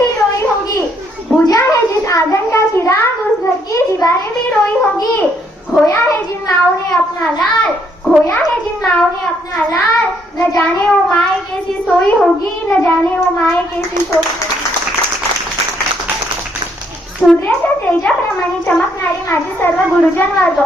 भी रोई होगी। बुझा है जिस आँगन का चिराग उस घर की दीवारें भी रोई होगी। खोया है जिन माओ ने अपना लाल, खोया है जिन माओ ने अपना लाल। न जाने वो माए कैसी सोई होगी, न जाने वो माए कैसी सोई सूर्याच्या तेजाप्रमाणे चमकणारे माझे सर्व गुरुजन वर्ग।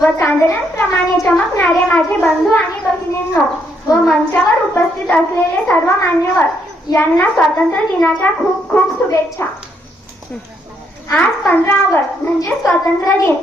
व चांदण्यांप्रमाणे चमकणारे माझे बंधू आणि बहिणींनो व मंचावर उपस्थित असलेले सर्व मान्यवर यांना स्वातंत्र्य दिनाच्या खूप खूप शुभेच्छा. आज पंधरा ऑगस्ट म्हणजे स्वातंत्र्य दिन.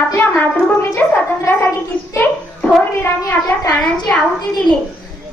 आपल्या मातृभूमीच्या स्वातंत्र्यासाठी कित्येक थोर वीरांनी आपल्या प्राणांची आहुती दिली.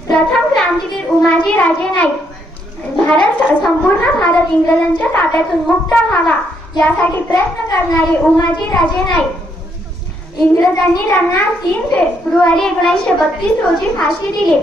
प्रथम क्रांतीवीर उमाजी राजे नाईक. भारत संपूर्ण भारत इंग्रजांच्या ताब्यातून मुक्त व्हावा यासाठी प्रयत्न करणारे उमाजी राजे नाईक. इंग्रजांनी त्यांना तीन फेब्रुवारी एकोणीसशे बत्तीस रोजी फाशी दिली.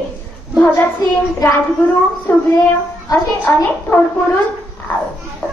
भगतसिंग राजगुरू सुखदेव असे अनेक थोर पुरुष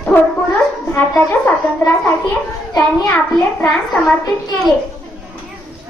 थोर पुरुष भारताच्या स्वातंत्र्यासाठी त्यांनी आपले प्राण समर्पित केले.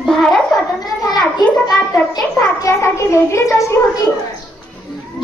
भारत स्वतंत्र झाला ती सकाळ प्रत्येक भारतीयासाठी वेगळीच अशी होती.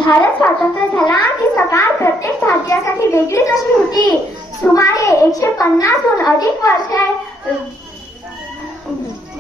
भारत स्वातंत्र्य झाला ती सकाळ प्रत्येक भारतीयासाठी वेगळीच अशी होती. सुमारे एकशे पन्नासहून अधिक वर्षे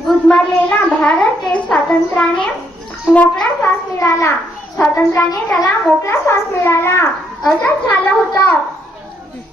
गुदमरलेला भारत देश स्वातंत्र्याने मोकळा श्वास मिळाला. स्वातंत्र्याने त्याला मोकळा श्वास मिळाला. असंच झालं होतं.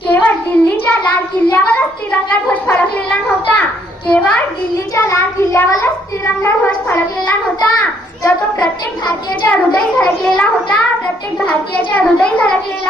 केवळ दिल्लीच्या लाल किल्ल्यावरच तिरंगा ध्वज फडकलेला नव्हता. केवळ दिल्लीच्या लाल किल्ल्यावरच तिरंगा ध्वज फडकलेला नव्हता. तर तो प्रत्येक भारतीयाच्या हृदय धडकलेला होता. प्रत्येक भारतीयाच्या हृदय धडकलेला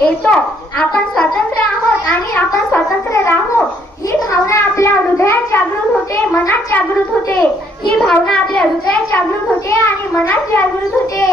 येतो. आपण स्वतंत्र आहोत आणि आपण स्वतंत्र राहू. ही भावना आपल्या हृदयात जागृत होते मनात जागृत होते. ही भावना आपल्या हृदयात जागृत होते आणि मनात जागृत होते.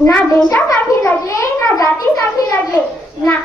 ना देशासाठी लढले ना जातीसाठी लढले ना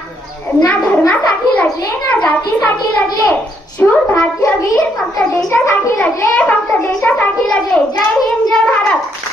ना धर्मासाठी लढले ना जातीसाठी लढले. शूर भारतीय वीर फक्त देशा